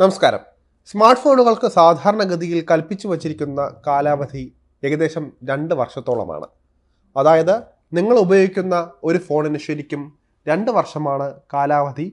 നമസ്കാരം. സ്മാർട്ട് ഫോണുകൾക്ക് സാധാരണഗതിയിൽ കൽപ്പിച്ചു വച്ചിരിക്കുന്ന കാലാവധി ഏകദേശം രണ്ട് വർഷത്തോളമാണ്. അതായത് നിങ്ങൾ ഉപയോഗിക്കുന്ന ഒരു ഫോണിന് ശരിക്കും രണ്ട് വർഷമാണ് കാലാവധി.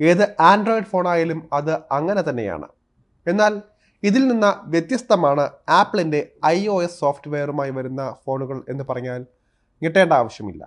ഏത് ആൻഡ്രോയിഡ് ഫോണായാലും അത് അങ്ങനെ തന്നെയാണ്. എന്നാൽ ഇതിൽ നിന്ന് വ്യത്യസ്തമാണ് ആപ്പിളിന്റെ ഐ ഒ എസ് സോഫ്റ്റ്വെയറുമായി വരുന്ന ഫോണുകൾ എന്ന് പറഞ്ഞാൽ ഞെട്ടേണ്ട ആവശ്യമില്ല.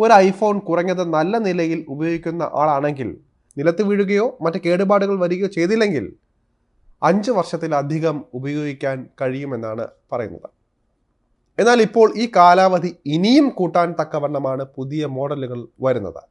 ഒരു ഐഫോൺ കുറഞ്ഞത് നല്ല നിലയിൽ ഉപയോഗിക്കുന്ന ആളാണെങ്കിൽ നിലത്ത് വീഴുകയോ മറ്റ് കേടുപാടുകൾ വരികയോ ചെയ്തില്ലെങ്കിൽ അഞ്ച് വർഷത്തിലധികം ഉപയോഗിക്കാൻ കഴിയുമെന്നാണ് പറയുന്നത്. എന്നാൽ ഇപ്പോൾ ഈ കാലാവധി ഇനിയും കൂട്ടാൻ തക്കവണ്ണമാണ് പുതിയ മോഡലുകൾ വരുന്നത്.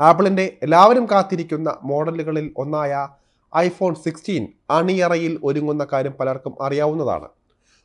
ആപ്പിളിന്റെ എല്ലാവരും കാത്തിരിക്കുന്ന മോഡലുകളിൽ ഒന്നായ ഐഫോൺ സിക്സ്റ്റീൻ അണിയറയിൽ ഒരുങ്ങുന്ന കാര്യം പലർക്കും അറിയാവുന്നതാണ്.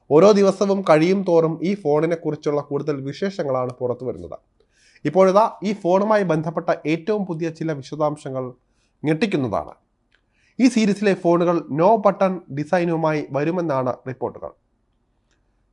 ഓരോ ദിവസവും കഴിയും തോറും ഈ ഫോണിനെ കുറിച്ചുള്ള കൂടുതൽ വിശേഷങ്ങളാണ് പുറത്തു വരുന്നത് ഇപ്പോഴിതാ ഈ ഫോണുമായി ബന്ധപ്പെട്ട ഏറ്റവും പുതിയ ചില വിശദാംശങ്ങൾ ഞെട്ടിക്കുന്നതാണ്. ഈ സീരീസിലെ ഫോണുകൾ നോ ബട്ടൺ ഡിസൈനുമായി വരുമെന്നാണ് റിപ്പോർട്ടുകൾ.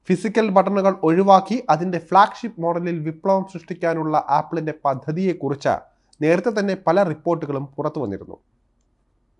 ഫിസിക്കൽ ബട്ടണുകൾ ഒഴിവാക്കി അതിന്റെ ഫ്ലാഗ്ഷിപ്പ് മോഡലിൽ വിപ്ലവം സൃഷ്ടിക്കാനുള്ള ആപ്പിളിന്റെ പദ്ധതിയെക്കുറിച്ച് നേരത്തെ തന്നെ പല റിപ്പോർട്ടുകളും പുറത്തു വന്നിരുന്നു.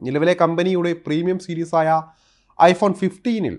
നിലവിലെ കമ്പനിയുടെ പ്രീമിയം സീരീസായ ഐഫോൺ ഫിഫ്റ്റീനിൽ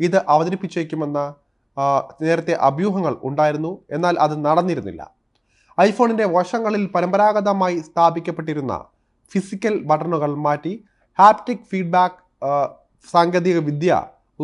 ഇത് അവതരിപ്പിച്ചേക്കുമെന്ന നേരത്തെ അഭ്യൂഹങ്ങൾ ഉണ്ടായിരുന്നു. എന്നാൽ അത് നടന്നിരുന്നില്ല. ഐഫോണിന്റെ വശങ്ങളിൽ പരമ്പരാഗതമായി സ്ഥാപിക്കപ്പെട്ടിരുന്ന ഫിസിക്കൽ ബട്ടണുകൾ മാറ്റി ഹാപ്റ്റിക് ഫീഡ്ബാക്ക് സാങ്കേതിക വിദ്യ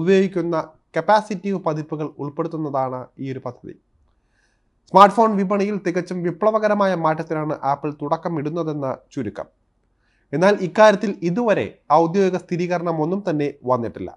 ഉപയോഗിക്കുന്ന കപ്പാസിറ്റീവ് പതിപ്പുകൾ ഉൾപ്പെടുത്തുന്നതാണ് ഈ ഒരു പദ്ധതി. സ്മാർട്ട് ഫോൺ വിപണിയിൽ തികച്ചും വിപ്ലവകരമായ മാറ്റത്തിനാണ് ആപ്പിൾ തുടക്കമിടുന്നതെന്ന് ചുരുക്കം. എന്നാൽ ഇക്കാര്യത്തിൽ ഇതുവരെ ഔദ്യോഗിക സ്ഥിരീകരണമൊന്നും തന്നെ വന്നിട്ടില്ല.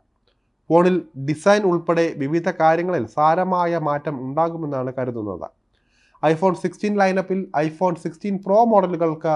ഫോണിൽ ഡിസൈൻ ഉൾപ്പെടെ വിവിധ കാര്യങ്ങളിൽ സാരമായ മാറ്റം ഉണ്ടാകുമെന്നാണ് കരുതുന്നത്. ഐഫോൺ സിക്സ്റ്റീൻ ലൈനപ്പിൽ ഐഫോൺ സിക്സ്റ്റീൻ പ്രോ മോഡലുകൾക്ക്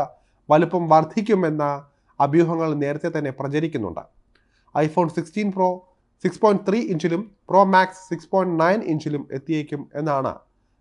വലുപ്പം വർദ്ധിക്കുമെന്ന അഭ്യൂഹങ്ങൾ നേരത്തെ തന്നെ പ്രചരിക്കുന്നുണ്ട്. IPhone sixteen pro six point three ഇഞ്ചിലും pro max six point nine ഇഞ്ചിലും എത്തിയേക്കും എന്നാണ്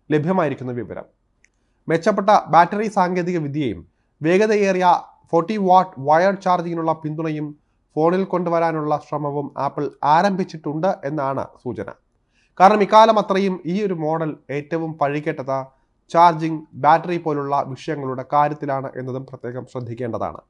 ലഭ്യമായിരിക്കുന്ന വിവരം. മെച്ചപ്പെട്ട ബാറ്ററി സാങ്കേതിക വിദ്യയും വേഗതയേറിയ ഫോർട്ടി വാട്ട് വയർ ചാർജിങ്ങിനുള്ള പിന്തുണയും ഫോണിൽ കൊണ്ടുവരാനുള്ള ശ്രമവും ആപ്പിൾ ആരംഭിച്ചിട്ടുണ്ട് എന്നാണ് സൂചന. കാരണം ഇക്കാലം അത്രയും ഈ ഒരു മോഡൽ ഏറ്റവും പഴികെട്ടത് ചാർജിംഗ് ബാറ്ററി പോലുള്ള വിഷയങ്ങളുടെ കാര്യത്തിലാണ് എന്നതും പ്രത്യേകം ശ്രദ്ധിക്കേണ്ടതാണ്.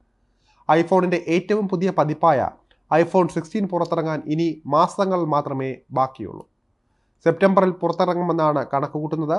ഐഫോണിന്റെ ഏറ്റവും പുതിയ പതിപ്പായ ഐഫോൺ സിക്സ്റ്റീൻ പുറത്തിറങ്ങാൻ ഇനി മാസങ്ങൾ മാത്രമേ ബാക്കിയുള്ളൂ. സെപ്റ്റംബറിൽ പുറത്തിറങ്ങുമെന്നാണ് കണക്കുകൂട്ടുന്നത്.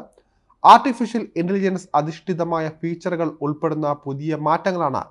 ആർട്ടിഫിഷ്യൽ ഇന്റലിജൻസ് അധിഷ്ഠിതമായ ഫീച്ചറുകൾ ഉൾപ്പെടുന്ന പുതിയ മാറ്റങ്ങളാണ്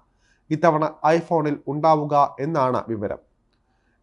ഇത്തവണ ഐഫോണിൽ ഉണ്ടാവുക എന്നാണ് വിവരം.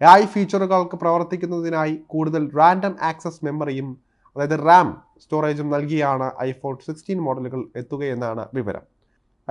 എ ഐ ഫീച്ചറുകൾക്ക് പ്രവർത്തിക്കുന്നതിനായി കൂടുതൽ റാൻഡം ആക്സസ് മെമ്മറിയും അതായത് റാം സ്റ്റോറേജും നൽകിയാണ് ഐഫോൺ സിക്സ്റ്റീൻ മോഡലുകൾ എത്തുകയെന്നാണ് വിവരം.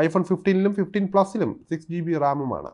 ഐഫോൺ ഫിഫ്റ്റീനിലും ഫിഫ്റ്റീൻ പ്ലസിലും സിക്സ് ജി ബി റാമുമാണ്.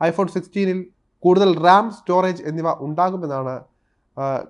ഐഫോൺ സിക്സ്റ്റീനിൽ കൂടുതൽ റാം സ്റ്റോറേജ് എന്നിവ ഉണ്ടാകുമെന്നാണ്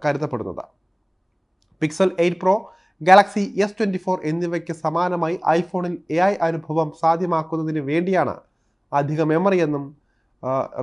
കരുതപ്പെടുന്നത്. Pixel eight pro Galaxy S twenty four എന്നിവയ്ക്ക് സമാനമായി ഐഫോണിൽ എ ഐ അനുഭവം സാധ്യമാക്കുന്നതിന് വേണ്ടിയാണ് അധിക മെമ്മറി എന്നും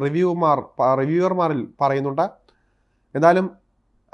റിവ്യൂമാർ റിവ്യൂവർമാരിൽ പറയുന്നുണ്ട്. എന്തായാലും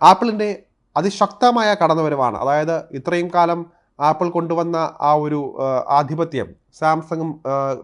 ആപ്പിളിന്റെ അതിശക്തമായ കടന്നുവരവാണ്. അതായത് ഇത്രയും കാലം ആപ്പിൾ കൊണ്ടുവന്ന ആ ഒരു ആധിപത്യം സാംസങ്ങും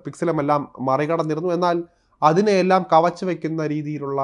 പിക്സലും എല്ലാം മറികടന്നിരുന്നു. എന്നാൽ അതിനെയെല്ലാം കവച്ചു വയ്ക്കുന്ന രീതിയിലുള്ള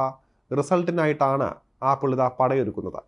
റിസൾട്ടിനായിട്ടാണ് ആപ്പിൾ ഇതാ പടയൊരുക്കുന്നത്.